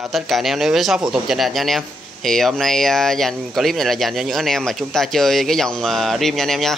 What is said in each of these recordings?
Chào tất cả anh em đến với shop phụ tùng Trần Đạt nha anh em Thì hôm nay à, dành clip này là dành cho những anh em mà chúng ta chơi cái dòng à, rim nha anh em nha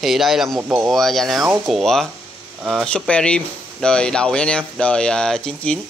Thì đây là một bộ à, dàn áo của uh, Super Rim đời đầu nha anh em, đời uh, 99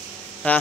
ha.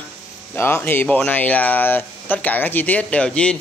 Đó, thì bộ này là tất cả các chi tiết đều zin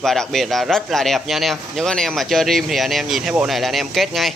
và đặc biệt là rất là đẹp nha anh em. Những anh em mà chơi rim thì anh em nhìn thấy bộ này là anh em kết ngay.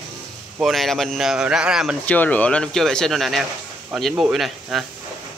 Bộ này là mình uh, rã ra mình chưa rửa lên, chưa vệ sinh luôn nè anh em. Còn dính bụi này ha.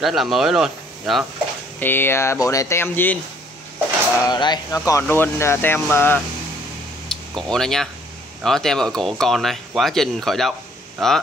Rất là mới luôn. Đó thì à, bộ này tem zin à, ờ, đây nó còn luôn à, tem uh, cổ này nha. Đó tem ở cổ còn này quá trình khởi động. Đó.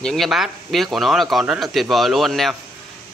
Những cái bát biết của nó là còn rất là tuyệt vời luôn anh em.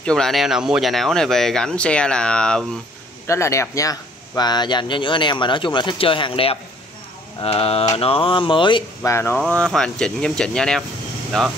Chung là anh em nào mua dàn áo này về gắn xe là rất là đẹp nha. Và dành cho những anh em mà nói chung là thích chơi hàng đẹp. Uh, nó mới và nó hoàn chỉnh nghiêm chỉnh nha anh em. Đó.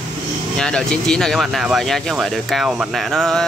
Nha đời 99 là cái mặt nạ vậy nha chứ không phải đời cao mặt nạ nó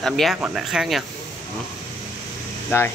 tam giác mặt nạ khác nha. Ừ. Đây.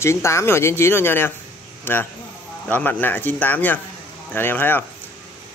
98 nhưng mà 99 luôn nha anh em. Nè. Đó mặt nạ 98 nha. Nè, anh em thấy không?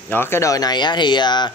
Đó cái đời này á, thì à,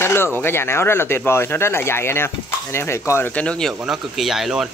chất lượng của cái dàn áo rất là tuyệt vời. Nó rất là dày anh em. Anh em thể coi được cái nước nhựa của nó cực kỳ dày luôn.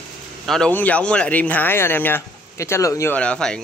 Nó đúng giống với lại rim thái anh em nha. Cái chất lượng nhựa là phải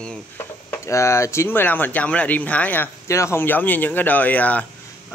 à, uh, 95 phần trăm với lại rim thái nha. Chứ nó không giống như những cái đời uh,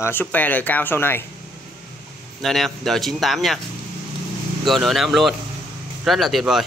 uh, super đời cao sau này. Nên anh em đời 98 nha gần nửa năm luôn. Rất là tuyệt vời.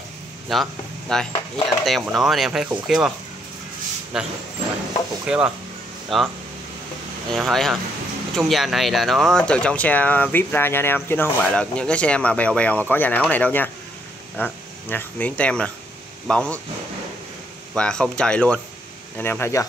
Đó, đây cái dàn tem của nó, anh em thấy khủng khiếp không? Này khủng khiếp không? Đó, anh em thấy ha trung dàn này là nó từ trong xe vip ra nha anh em, chứ nó không phải là những cái xe mà bèo bèo mà có dàn áo này đâu nha. Đó, nha, miếng tem nè, bóng và không chảy luôn. Anh em thấy chưa?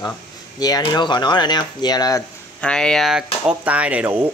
Đó, dè thì thôi khỏi nói rồi anh em. Dè là hai à, ốp tai đầy đủ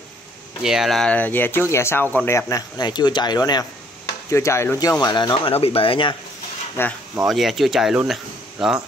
về là về trước về sau còn đẹp nè. Này chưa chảy luôn nè. Chưa chảy luôn chứ không phải là nó mà nó bị bể nha. Nè bỏ dè chưa chảy luôn nè. Đó.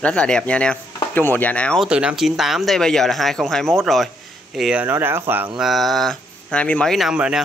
Rất là đẹp nha anh em chung một dàn áo từ năm 98 tới bây giờ là 2021 rồi. Thì à, nó đã khoảng uh, hai mươi mấy năm rồi nè.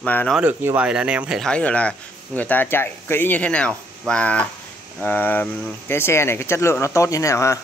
Mà nó được như vậy là anh em có thể thấy rồi là người ta chạy kỹ như thế nào. Và uh, cái xe này cái chất lượng nó tốt như thế nào ha.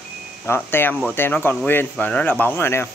Đó tem bộ tem nó còn nguyên và rất là bóng rồi anh em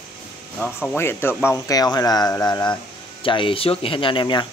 đó, không có hiện tượng bong keo hay là là là chảy xước gì hết nha anh em nha.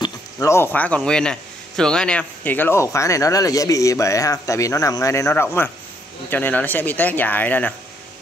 Lỗ ổ khóa còn nguyên này. Thường anh em, thì cái lỗ ổ khóa này nó rất là dễ bị bể ha, tại vì nó nằm ngay đây nó rỗng mà. Cho nên nó sẽ bị tét dài đây nè.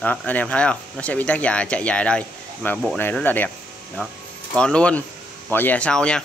Đó, anh em thấy không? Nó sẽ bị tét dài, chạy dài đây. Mà bộ này rất là đẹp. Đó. Còn luôn vỏ dè sau nha.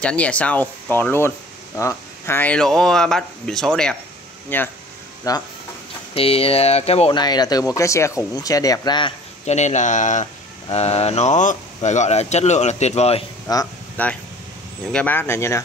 Chắn dè sau, còn luôn. Đó, hai lỗ bắt biển số đẹp nha. Đó. Thì à, cái bộ này là từ một cái xe khủng, xe đẹp ra cho nên là à, nó phải gọi là chất lượng là tuyệt vời. Đó đây những cái bát này như nào.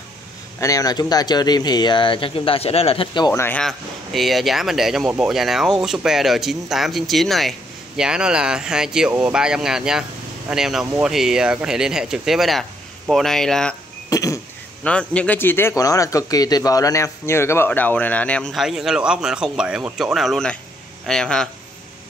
Anh em nào chúng ta chơi rim thì uh, chắc chúng ta sẽ rất là thích cái bộ này ha. Thì uh, giá mình để cho một bộ nhà áo super đời 9899 này giá nó là 2 triệu 300 ngàn nha. Anh em nào mua thì uh, có thể liên hệ trực tiếp với Đạt. Bộ này là nó những cái chi tiết của nó là cực kỳ tuyệt vời luôn anh em. Như cái bộ đầu này là anh em thấy những cái lỗ ốc này nó không bể một chỗ nào luôn này. Anh em ha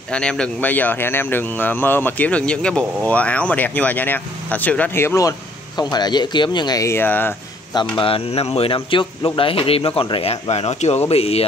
anh em đừng bây giờ thì anh em đừng ờ, mơ mà kiếm được những cái bộ áo mà đẹp như vậy nha anh em. Thật sự rất hiếm luôn. Không phải là dễ kiếm như ngày ờ, tầm ờ, năm 10 năm trước. Lúc đấy thì rim nó còn rẻ và nó chưa có bị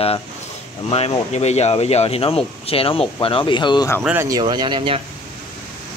mai một như bây giờ. Bây giờ thì nó mục xe nó mục và nó bị hư hỏng rất là nhiều rồi nha anh em nha.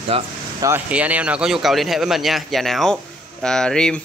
Đó. Rồi thì anh em nào có nhu cầu liên hệ với mình nha. Dàn áo uh, rim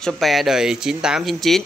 super đời 9899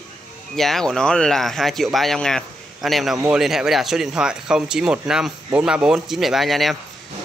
giá của nó là 2 triệu 300 ngàn anh em nào mua liên hệ với Đạt số điện thoại 0915 434 973 nha anh em.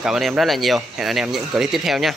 Cảm ơn em rất là nhiều. Hẹn anh em những clip tiếp theo nha.